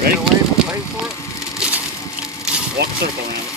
Ready? Wait, wait for it. Walk a circle around it.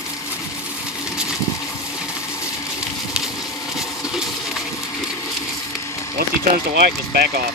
Once he turns to white, just back off.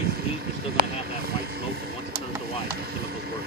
The heat, you're still going to have that white smoke, but once it turns to white, the chemicals work.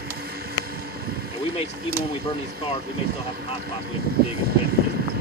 And we may, even when we burn these cars, we may still have a hot spots we have to dig and we